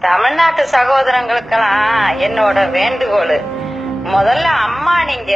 தமிழ்நாட்டு சகோதரங்களுக்கெல்லாம் என்னோட வேண்டுகோள். முதல்ல அம்மா நீங்க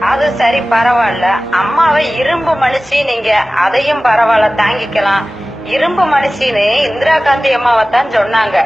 அது சரி பரவாயில்ல. அம்மாவை இரும்பு மனுஷி நீங்க அதையும் பரவாயில்ல தாங்கிக்கலாம். இரும்பு மனுஷின்னு இந்திரா காந்தி அம்மாவை தான் சொன்னாங்க.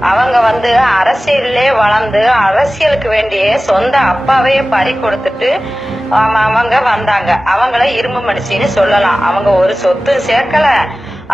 அவங்க வந்து அரசியலே வளர்ந்து அரசியலுக்கு வேண்டிய சொந்த அப்பாவையே பறி கொடுத்துட்டு அவங்க வந்தாங்க. அவங்கள இரும்பு மனுஷின்னு சொல்லலாம். அவங்க ஒரு சொத்து சேர்க்கல.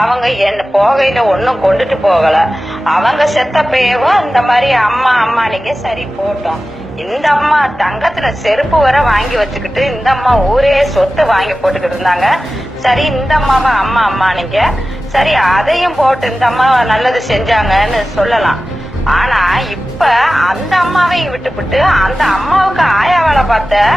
அவங்க என்ன போகையில ஒன்னும் கொண்டுட்டு போகல. அவங்க செத்தப்பயவும் இந்த மாதிரி அம்மா அம்மா நீங்க சரி போட்டோம். இந்த அம்மா தங்கத்துல செருப்பு வர வாங்கி வச்சுக்கிட்டு இந்த அம்மா ஊரே சொத்து வாங்கி போட்டுக்கிட்டு இருந்தாங்க. சரி இந்த அம்மாவை அம்மா அம்மா நீங்க. சரி அதையும் போட்டு இந்த அம்மா நல்லது செஞ்சாங்கன்னு சொல்லலாம். ஆனா இப்ப அந்த அம்மாவையும் விட்டுப்புட்டு அந்த அம்மாவுக்கு ஆயா வேலை பார்த்த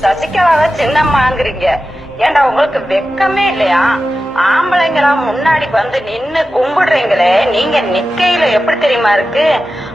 சசிகலாவை சின்னம்மாங்கிறீங்க. ஏண்டா உங்களுக்கு வெக்கமே இல்லையா? ஆம்பளைங்களாம் முன்னாடி வந்து நின்னு கும்பிடுறீங்களே நீங்க நிக்கையில எப்படி தெரியுமா இருக்கு?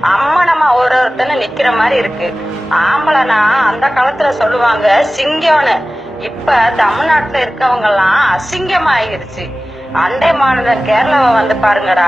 அம்மனமா ஒரு ஒருத்தன நிக்கிற மாதிரி இருக்கு. ஆம்பளைனா அந்த காலத்துல சொல்லுவாங்க சிங்கம்னு. இப்ப தமிழ்நாட்டுல இருக்கவங்க எல்லாம் அசிங்கமாயிருச்சு அண்டை மாநிலம் கேரளாவை வந்து பாருங்கடா.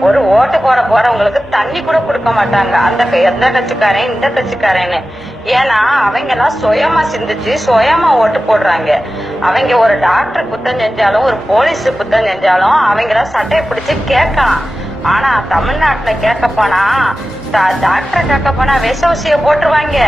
ஒரு ஓட்டு போட போறவங்களுக்கு தண்ணி கூட கொடுக்க மாட்டாங்க. அந்த எந்த கட்சிக்காரன் இந்த கட்சிக்காரன்னு. ஏன்னா அவங்க எல்லாம் சுயமா சிந்திச்சு சுயமா ஓட்டு போடுறாங்க. அவங்க ஒரு டாக்டர் குத்தம் செஞ்சாலும் ஒரு போலீஸ் குத்தம் செஞ்சாலும் அவங்கள சட்டையை பிடிச்சு கேட்கலாம். ஆனா தமிழ்நாட்டுல கேட்க போனா டா- டாக்டரை கேட்க போனா விஷவசிய போட்டுருவாங்க.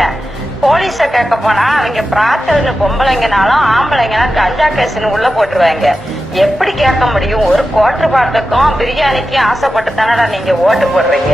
போலீஸ கேட்க போனா அவங்க பிரார்த்தனை பொம்பளைங்கனாலும் ஆம்பளைங்கன்னா கஞ்சா கேஸ்னு உள்ள போட்டுருவாங்க. எப்படி கேட்க முடியும்? ஒரு கோட்டர் பார்த்துக்கும் பிரியாணிக்கும் ஆசைப்பட்டு தானடா நீங்க ஓட்டு போடுறீங்க?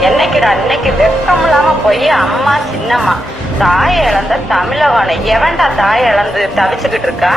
என்னைக்குடா இன்னைக்கு வெக்கம் இல்லாம போய் அம்மா சின்னம்மா தாயை இழந்த தமிழகனை எவன்டா தாயை இழந்து தவிச்சுக்கிட்டு இருக்கா?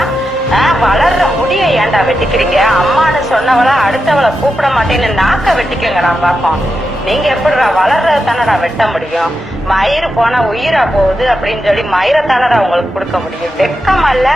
வளர்ற முடியை ஏன்டா வெட்டிக்கிறீங்க? அம்மான்னு சொன்னவள அடுத்தவளை கூப்பிட மாட்டேன்னு நாக்க வெட்டிக்கங்கடா பாப்போம் நீங்க எப்படிடா வளர்றத தானடா வெட்ட முடியும்? மயிறு போனா உயிரா போகுது அப்படின்னு சொல்லி மயிரை தானடா உங்களுக்கு கொடுக்க முடியும்? வெக்கம் அல்ல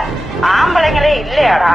ஆம்பளைங்களே இல்லையாடா.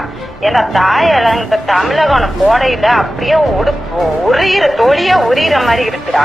ஏன்னா தாய் இந்த தமிழகம் போடையில அப்படியே உடுப்பு உரியிற தொழிய உரியிற மாதிரி இருக்குடா.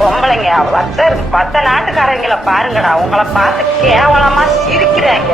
பொம்பளைங்க பத்த பத்த நாட்டுக்காரங்களை பாருங்கடா. உங்களை பார்த்து கேவலமா சிரிக்கிறாங்க.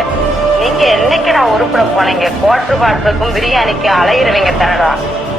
நீங்க என்னைக்கடா உருப்பிட போனீங்க? கோட்டு பாட்டுக்கும் பிரியாணிக்கும் அலையிறவங்க தானடா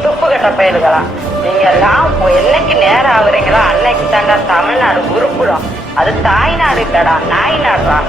துப்பு கட்ட பயிர்களா நீங்க எல்லாம் என்னைக்கு நேரம் ஆகுறீங்களோ அன்னைக்கு தாண்டா தமிழ்நாடு உருப்பிடும் அது தாய் நாடு இல்லடா நாய் நாடுடா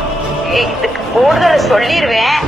இதுக்கு கூடுதல் சொல்லிடுவேன்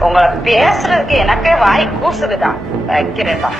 உங்களை பேசுறதுக்கு எனக்கே வாய் கூசுதுடா. வைக்கிறேன்டா.